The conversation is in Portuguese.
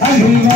Arriba!